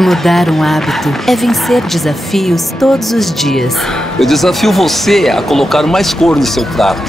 Mudar um hábito é vencer desafios todos os dias. Eu desafio você a colocar mais cor no seu prato.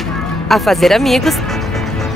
A fazer amigos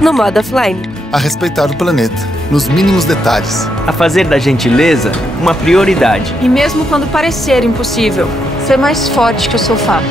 no modo offline. A respeitar o planeta, nos mínimos detalhes. A fazer da gentileza uma prioridade. E mesmo quando parecer impossível, ser mais forte que o sofá.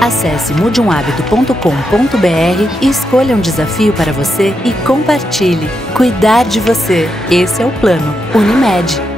Acesse mudeumhabito.com.br e escolha um desafio para você e compartilhe. Cuidar de você. Esse é o plano. Unimed.